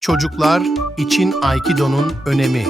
Çocuklar için Aikido'nun önemi.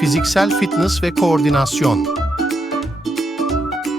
Fiziksel fitness ve koordinasyon.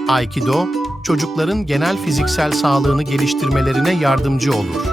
Aikido, çocukların genel fiziksel sağlığını geliştirmelerine yardımcı olur.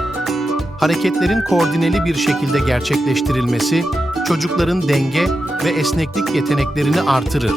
Hareketlerin koordineli bir şekilde gerçekleştirilmesi, çocukların denge ve esneklik yeteneklerini artırır.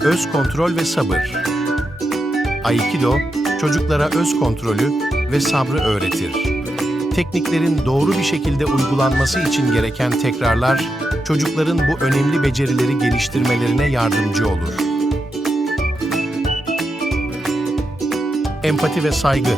Öz kontrol ve sabır. Aikido, çocuklara öz kontrolü ve sabrı öğretir. Tekniklerin doğru bir şekilde uygulanması için gereken tekrarlar, çocukların bu önemli becerileri geliştirmelerine yardımcı olur. Empati ve saygı.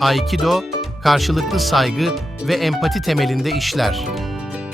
Aikido, karşılıklı saygı ve empati temelinde işler.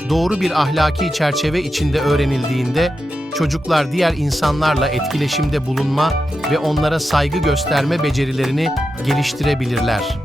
Doğru bir ahlaki çerçeve içinde öğrenildiğinde, çocuklar diğer insanlarla etkileşimde bulunma ve onlara saygı gösterme becerilerini geliştirebilirler.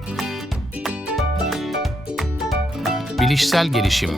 Bilişsel gelişim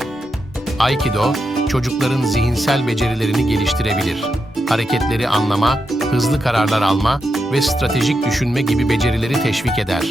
Aikido, çocukların zihinsel becerilerini geliştirebilir. Hareketleri anlama, hızlı kararlar alma ve stratejik düşünme gibi becerileri teşvik eder.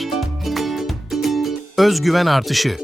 Özgüven artışı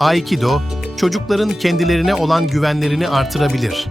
Aikido, çocukların kendilerine olan güvenlerini artırabilir.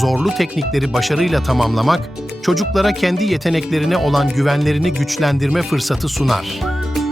Zorlu teknikleri başarıyla tamamlamak, çocuklara kendi yeteneklerine olan güvenlerini güçlendirme fırsatı sunar.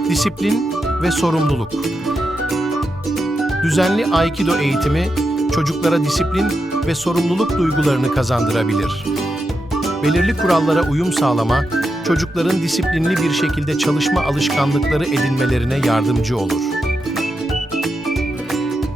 Disiplin ve sorumluluk Düzenli Aikido eğitimi, çocuklara disiplin ve sorumluluk duygularını kazandırabilir. Belirli kurallara uyum sağlama, çocukların disiplinli bir şekilde çalışma alışkanlıkları edinmelerine yardımcı olur.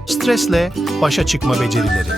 Stresle başa çıkma becerileri.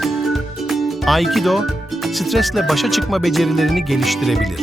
Aikido, stresle başa çıkma becerilerini geliştirebilir.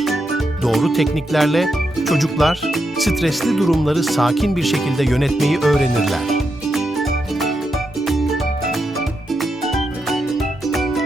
Doğru tekniklerle çocuklar stresli durumları sakin bir şekilde yönetmeyi öğrenirler.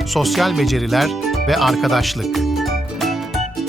Sosyal beceriler ve arkadaşlık.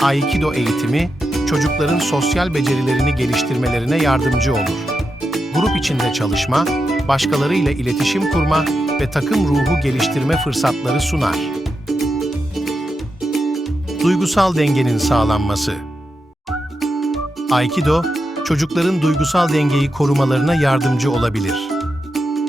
Aikido eğitimi, çocukların sosyal becerilerini geliştirmelerine yardımcı olur. Grup içinde çalışma, başkalarıyla iletişim kurma ve takım ruhu geliştirme fırsatları sunar. Duygusal dengenin sağlanması. Aikido, çocukların duygusal dengeyi korumalarına yardımcı olabilir.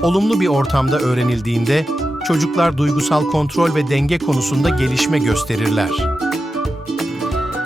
Olumlu bir ortamda öğrenildiğinde, çocuklar duygusal kontrol ve denge konusunda gelişme gösterirler.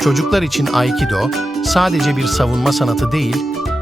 Çocuklar için Aikido sadece bir savunma sanatı değil,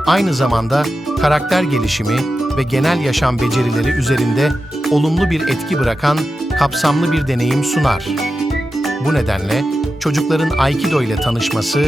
aynı zamanda karakter gelişimi ve genel yaşam becerileri üzerinde olumlu bir etki bırakan kapsamlı bir deneyim sunar. Bu nedenle çocukların Aikido ile tanışması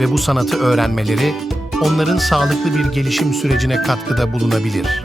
ve bu sanatı öğrenmeleri onların sağlıklı bir gelişim sürecine katkıda bulunabilir.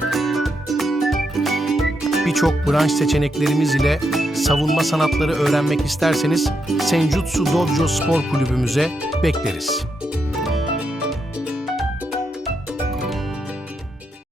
Birçok branş seçeneklerimiz ile savunma sanatları öğrenmek isterseniz Senjutsu Dojo Spor Kulübümüze bekleriz.